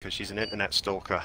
because she's an internet stalker.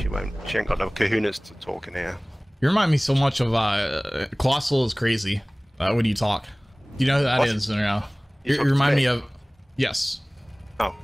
She won't. She ain't got no kahunas to talk in here. You remind me so much of uh, Colossal is crazy. Uh, when you talk, you know who that What? is. You know, You you, talking remind me? of. Yes, Oh.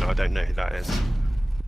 No, I don't know who that is.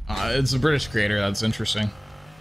uh, it's a British creator. That's interesting.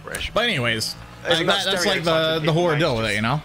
British. But anyways, like, that that, that's like the the horror deal with it, you know.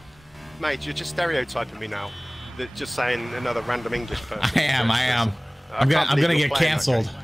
Mate, you're just stereotyping me now. Just saying another random English person. I am. I am. I'm gonna I'm gonna get cancelled. game.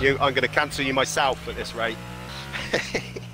You, I'm gonna cancel you myself at this rate.